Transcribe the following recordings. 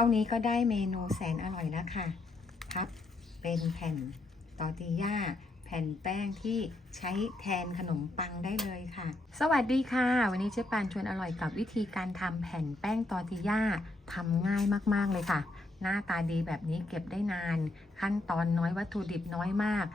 ท่านี้ก็ได้เมนูแสนอร่อยแล้วค่ะ พับเป็นแผ่นตอร์ติย่าแผ่นแป้งที่ใช้แทนขนมปังได้เลยค่ะ สวัสดีค่ะ วันนี้เจ๊ปานชวนอร่อยกับวิธีการทำแผ่นแป้งตอร์ติย่าทำง่ายมากๆเลยค่ะ หน้าตาดีแบบนี้เก็บได้นาน ขั้นตอนน้อยวัตถุดิบน้อยมาก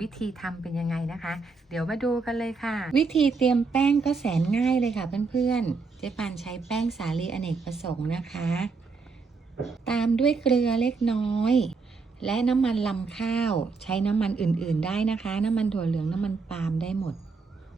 วิธีทำเป็นยังไงนะคะ เดี๋ยวมาดูกันเลยค่ะ วิธีเตรียมแป้งก็แสนง่ายเลยค่ะเพื่อนๆ เจ๊ปานใช้แป้งสาลีอเนกประสงค์นะคะ ตามด้วยเกลือเล็กน้อย และน้ำมันลำข้าว ใช้น้ำมันอื่นๆได้นะคะ น้ำมันถั่วเหลืองน้ำมันปาล์มได้หมด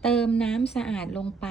เติมน้ำสะอาดลงไป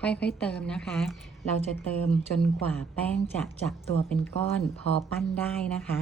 ค่อยๆเติมนะคะ เราจะเติมจนกว่าแป้งจะจับตัวเป็นก้อน พอปั้นได้นะคะ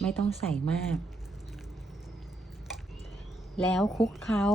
ไม่ต้องใส่มาก แล้วคลุกเคล้า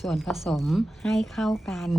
ส่วนผสมให้เข้ากัน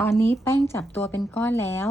ตอนนี้แป้งจับตัวเป็นก้อนแล้ว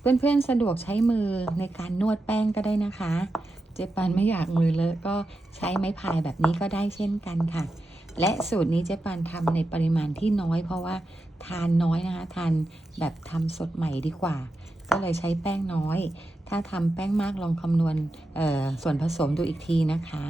เพื่อนๆสะดวกใช้มือในการนวดแป้งก็ได้นะคะ เจปันไม่อยากมือเลอะก็ใช้ไม้พายแบบนี้ก็ได้เช่นกันค่ะ และสูตรนี้เจปันทำในปริมาณที่น้อย เพราะว่าทานน้อยนะคะทานแบบทำสดใหม่ดีกว่า ก็เลยใช้แป้งน้อย ถ้าทำแป้งมากลองคำนวณส่วนผสมดูอีกทีนะคะ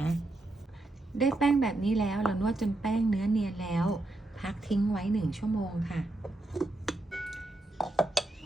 ได้แป้งแบบนี้แล้วเรานวดจนแป้งเนื้อเนียนแล้ว พักทิ้งไว้หนึ่งชั่วโมงค่ะ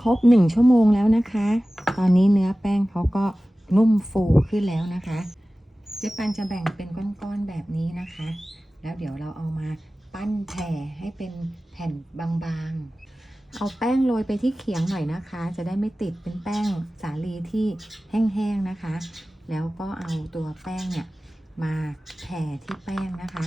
รบหนึ่งชั่วโมงแล้วนะคะ ตอนนี้เนื้อแป้งเขาก็นุ่มฟูขึ้นแล้วนะคะ เจ๊ปันจะแบ่งเป็นก้อนๆแบบนี้นะคะ แล้วเดี๋ยวเราเอามาปั้นแผ่ให้เป็นแผ่นบางๆ เอาแป้งโรยไปที่เขียงหน่อยนะคะ จะได้ไม่ติดเป็นแป้งสาลีที่แห้งๆนะคะ แล้วก็เอาตัวแป้งเนี่ยมาแผ่ที่แป้งนะคะ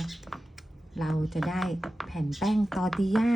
เราจะได้แผ่นแป้งตอร์ติย่า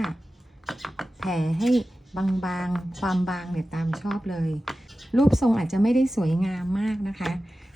แผ่ให้ บางๆ ความบางเนี่ยตามชอบเลย รูปทรงอาจจะไม่ได้สวยงามมากนะคะ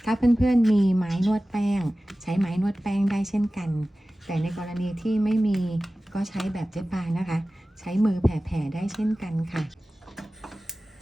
ถ้าเพื่อนๆมีไม้นวดแป้ง ใช้ไม้นวดแป้งได้เช่นกัน แต่ในกรณีที่ไม่มีก็ใช้แบบเจ๊ปานะคะ ใช้มือแผ่ๆได้เช่นกันค่ะ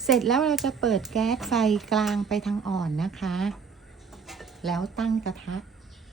เสร็จแล้วเราจะเปิดแก๊สไฟกลางไปทางอ่อนนะคะ แล้วตั้งกระทะ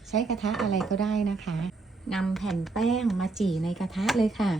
ใช้กระทะอะไรก็ได้นะคะนำแผ่นแป้งมาจี่ในกระทะเลยค่ะ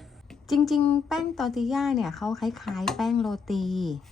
จริง ๆ แป้งตอร์ติย่าเนี่ยเขาคล้ายๆ แป้งโรตี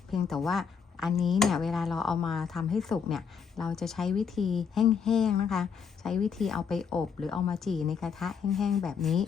เพียงแต่ว่าอันนี้เนี่ยเวลาเราเอามาทำให้สุกเนี่ย เราจะใช้วิธีแห้งๆนะคะ ใช้วิธีเอาไปอบ หรือเอามาจี่ในกระทะแห้งๆแบบนี้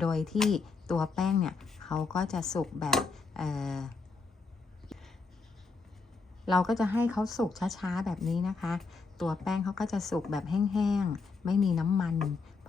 โดยที่ตัวแป้งเนี่ยเขาก็จะสุกแบบเออเราก็จะให้เขาสุกช้าๆแบบนี้นะคะ ตัวแป้งเขาก็จะสุกแบบแห้งๆ ไม่มีน้ำมัน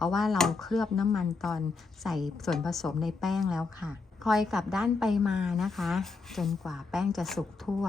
ราะว่าเราเคลือบน้ำมันตอนใส่ส่วนผสมในแป้งแล้วค่ะ คอยกลับด้านไปมานะคะ จนกว่าแป้งจะสุกทั่ว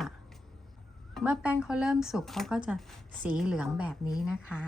เมื่อแป้งเขาเริ่มสุกเขาก็จะสีเหลืองแบบนี้นะคะ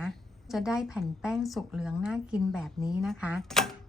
จะได้แผ่นแป้งสุกเหลืองน่ากินแบบนี้นะคะ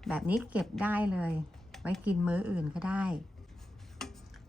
แบบนี้เก็บได้เลย ไว้กินมื้ออื่นก็ได้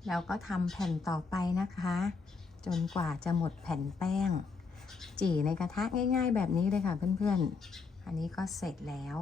แล้วก็ทำแผ่นต่อไปนะคะ จนกว่าจะหมดแผ่นแป้ง จี่ในกระทะง่าย ๆ แบบนี้เลยค่ะเพื่อนๆ อันนี้ก็เสร็จแล้ว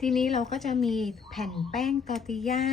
ทีนี้เราก็จะมีแผ่นแป้งตอร์ติย่า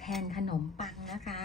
แทนขนมปังนะคะ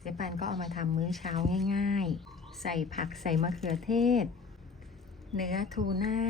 เจ๊ปันก็เอามาทำมื้อเช้าง่าย ๆ ใส่ผักใส่มะเขือเทศ เนื้อทูน่า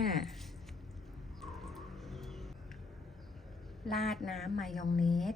ราดน้ำมายองเนส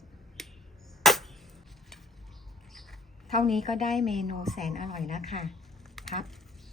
เท่านี้ก็ได้เมนูแสนอร่อยแล้วค่ะ พับ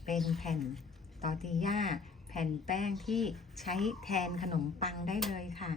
เป็นแผ่นตอร์ติย่า ผ่นแป้งที่ใช้แทนขนมปังได้เลยค่ะ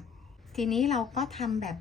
ทีนี้เราก็ทำแบบ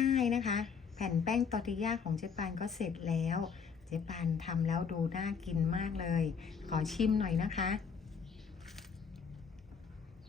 ง่ายๆนะคะ แผ่นแป้งตอร์ติยาของเจ๊ปานก็เสร็จแล้ว เจ๊ปานทำแล้วดูน่ากินมากเลย ขอชิมหน่อยนะคะ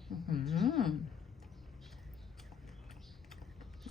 อือหือ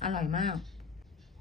อร่อยมาก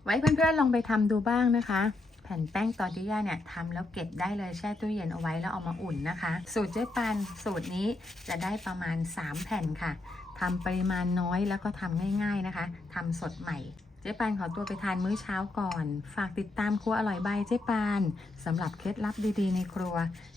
ไว้เพื่อนๆลองไปทำดูบ้างนะคะ แผ่นแป้งตอร์ติย่าเนี่ยทำแล้วเก็บได้เลยแช่ตู้เย็นเอาไว้แล้วเอามาอุ่นนะคะ สูตรเจ๊ปันสูตรนี้จะได้ประมาณ 3 แผ่นค่ะทำปริมาณน้อยแล้วก็ทำง่าย ๆนะคะทำสดใหม่เจ๊ปานขอตัวไปทานมื้อเช้าก่อน ฝากติดตามครัวอร่อยใบเจ๊ปานสำหรับเคล็ดลับดีๆในครัว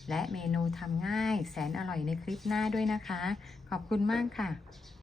และเมนูทำง่ายแสนอร่อยในคลิปหน้าด้วยนะคะ ขอบคุณมากค่ะ